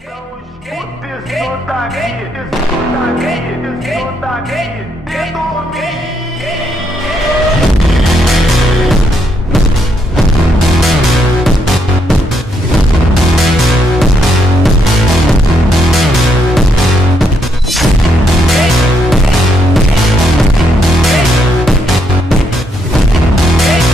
Escuta isso daqui, isso daqui, isso daqui,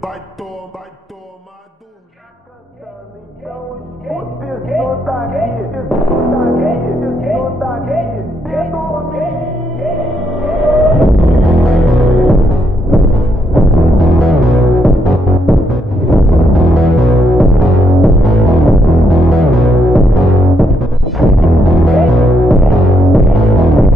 vai tomar, vai tomar dormindo. Então escuta isso daqui,